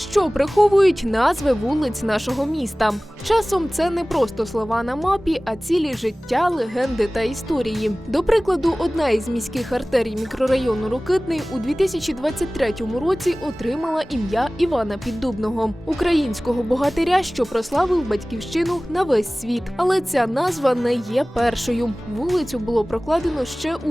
що приховують назви вулиць нашого міста. Часом це не просто слова на мапі, а цілі життя, легенди та історії. До прикладу, одна із міських артерій мікрорайону Рокитний у 2023 році отримала ім'я Івана Піддубного, українського богатиря, що прославив батьківщину на весь світ. Але ця назва не є першою. Вулицю було прокладено ще у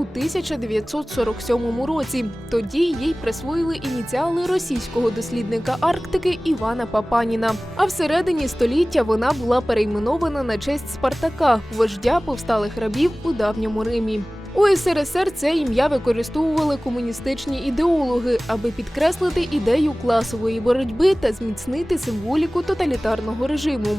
1947 році. Тоді їй присвоїли ініціали російського дослідника Арктики Івана Папаніна. А всередині століття вона була перейменована на честь Спартака, вождя повсталих рабів у давньому Римі. У СРСР це ім'я використовували комуністичні ідеологи, аби підкреслити ідею класової боротьби та зміцнити символіку тоталітарного режиму.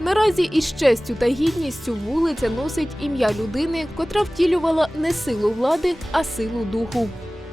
Наразі із честю та гідністю вулиця носить ім'я людини, котра втілювала не силу влади, а силу духу.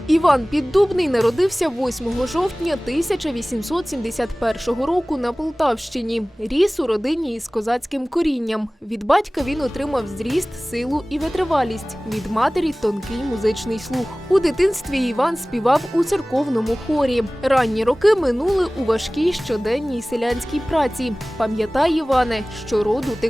Іван Піддубний народився 8 жовтня 1871 року на Полтавщині. Ріс у родині із козацьким корінням. Від батька він отримав зріст, силу і витривалість. Від матері тонкий музичний слух. У дитинстві Іван співав у церковному хорі. Ранні роки минули у важкій щоденній селянській праці. Пам'ятай, Іване, що роду ти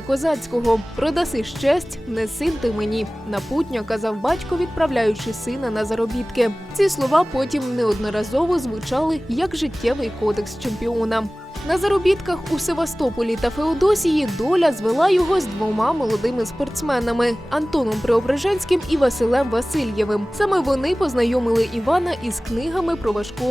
козацького. Продаси щесть, не син ти мені. Напутня казав батько, відправляючи сина на заробітки. Ці слова потім неодноразово звучали як життєвий кодекс чемпіона. На заробітках у Севастополі та Феодосії доля звела його з двома молодими спортсменами Антоном Преображенським і Василем Васильєвим. Саме вони познайомили Івана із книгами про важку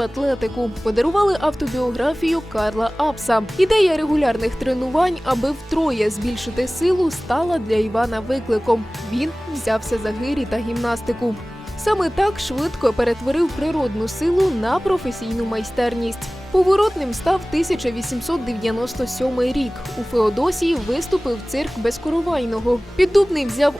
атлетику, подарували автобіографію Карла Апса. Ідея регулярних тренувань, аби втроє збільшити силу, стала для Івана викликом. Він взявся за гирі та гімнастику. Саме так швидко перетворив природну силу на професійну майстерність. Поворотним став 1897 рік. У Феодосії виступив цирк безкоровайного. Піддубний взяв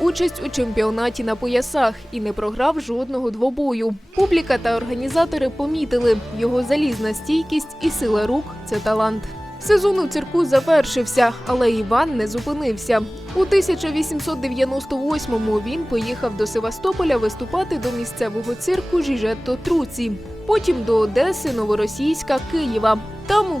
участь у чемпіонаті на поясах і не програв жодного двобою. Публіка та організатори помітили його залізна стійкість і сила рук це талант. Сезон у цирку завершився, але Іван не зупинився. У 1898-му він поїхав до Севастополя виступати до місцевого цирку Жіжетто Труці. Потім до Одеси, Новоросійська, Києва. Там, у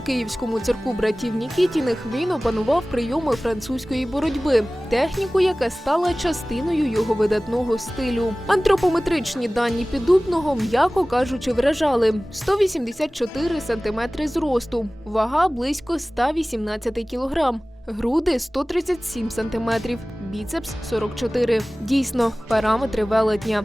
київському цирку братів Нікітіних, він опанував прийоми французької боротьби, техніку, яка стала частиною його видатного стилю. Антропометричні дані піддубного, м'яко кажучи, вражали 184 сантиметри зросту, вага близько 118 кілограм. Груди 137 сантиметрів, біцепс 44. Дійсно, параметри велетня.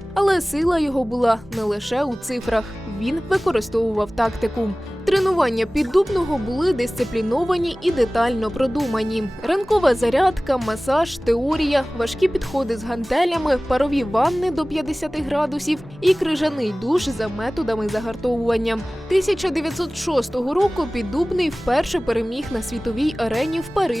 Але сила його була не лише у цифрах. Він використовував тактику. Тренування піддубного були дисципліновані і детально продумані. Ранкова зарядка, масаж, теорія, важкі підходи з гантелями, парові ванни до 50 градусів і крижаний душ за методами загартовування. 1906 року піддубний вперше переміг на світовій арені в Парижі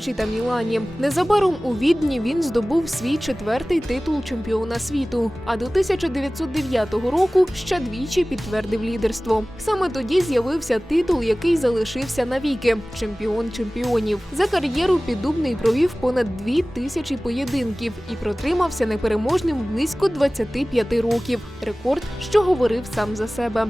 та Мілані. Незабаром у Відні він здобув свій четвертий титул чемпіона світу. А до 1909 року ще двічі підтвердив лідерство. Саме тоді з'явився титул, який залишився навіки чемпіон чемпіонів. За кар'єру піддубний провів понад дві тисячі поєдинків і протримався непереможним близько 25 років. Рекорд, що говорив сам за себе.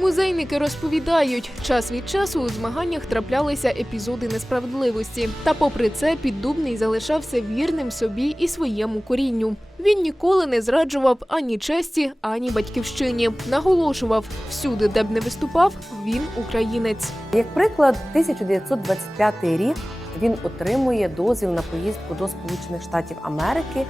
Музейники розповідають, час від часу у змаганнях траплялися епізоди несправедливості. Та, попри це, піддубний залишався вірним собі і своєму корінню. Він ніколи не зраджував ані честі, ані батьківщині. Наголошував, всюди, де б не виступав, він українець. Як приклад, 1925 рік він отримує дозвіл на поїздку до Сполучених Штатів Америки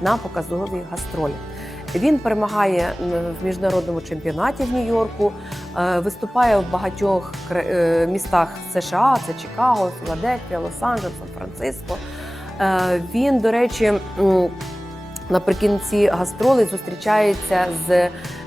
на показові гастролі. Він перемагає в міжнародному чемпіонаті в Нью-Йорку, е, виступає в багатьох е, містах США: це Чикаго, Філадельфія, Лос-Анджелес, Сан-Франциско. Е, Він, до речі, наприкінці гастролей зустрічається з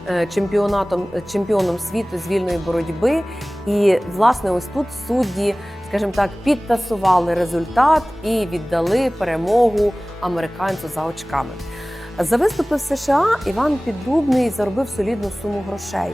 е, чемпіонатом чемпіоном світу з вільної боротьби. І власне ось тут судді, скажімо так, підтасували результат і віддали перемогу американцю за очками. За виступи в США Іван Піддубний заробив солідну суму грошей.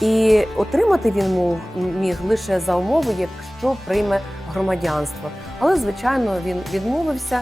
І отримати він міг лише за умови, якщо прийме громадянство. Але, звичайно, він відмовився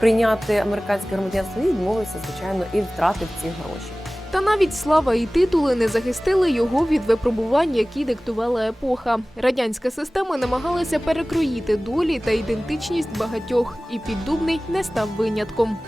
прийняти американське громадянство і відмовився, звичайно, і втратив ці гроші. Та навіть слава і титули не захистили його від випробувань, які диктувала епоха. Радянська система намагалася перекроїти долі та ідентичність багатьох, і піддубний не став винятком.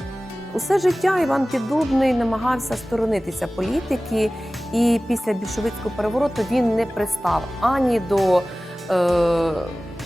Усе життя Іван Піддубний намагався сторонитися політики, і після більшовицького перевороту він не пристав ані до е,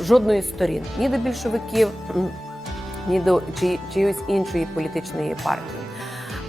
жодної сторін, ні до більшовиків, ні до чи, чиїсь іншої політичної партії.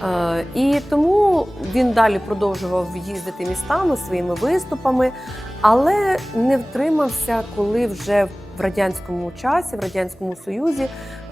Е, і тому він далі продовжував їздити містами своїми виступами, але не втримався, коли вже в радянському часі, в радянському союзі,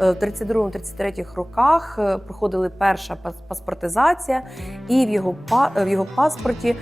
е, в 32-33 роках е, проходила перша пас- паспортизація, і в його в його паспорті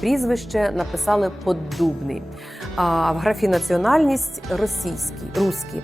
прізвище написали Поддубний. А в графі національність російський, руський.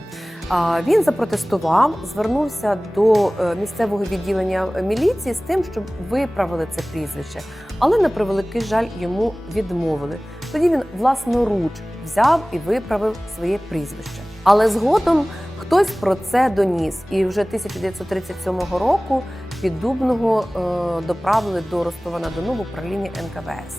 Він запротестував, звернувся до е, місцевого відділення міліції з тим, щоб виправили це прізвище, але на превеликий жаль йому відмовили. Тоді він власноруч взяв і виправив своє прізвище. Але згодом хтось про це доніс, і вже 1937 року піддубного е, доправили до Ростова на Дону в управління НКВС.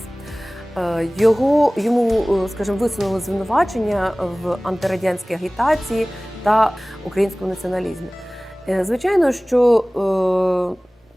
Е, Його йому, скажімо, висунули звинувачення в антирадянській агітації та українському націоналізмі. Е, Звичайно, що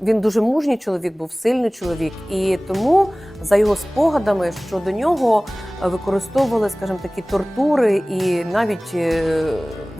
е, він дуже мужній чоловік, був сильний чоловік, і тому за його спогадами, що до нього е, використовували, скажімо, такі тортури і навіть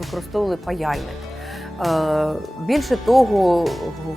використовували паяльник. Більше того,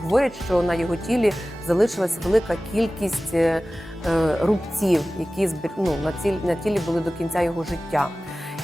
говорять, що на його тілі залишилась велика кількість рубців, які ну, на тілі були до кінця його життя.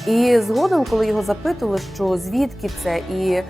І згодом, коли його запитували, що звідки це і е,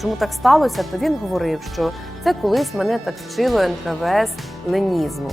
чому так сталося, то він говорив, що це колись мене так вчило НКВС ленізму.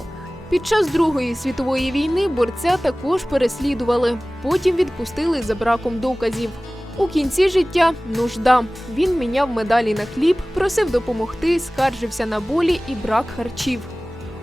Під час Другої світової війни борця також переслідували, потім відпустили за браком доказів. У кінці життя нужда. Він міняв медалі на хліб, просив допомогти, скаржився на болі і брак харчів.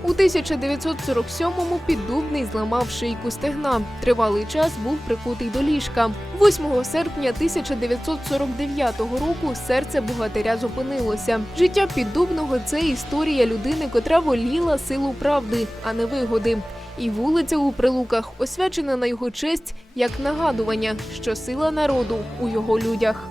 У 1947-му піддубний зламав шийку стегна. Тривалий час був прикутий до ліжка. 8 серпня 1949 року серце богатиря зупинилося. Життя піддубного це історія людини, котра воліла силу правди, а не вигоди. І вулиця у прилуках освячена на його честь як нагадування, що сила народу у його людях.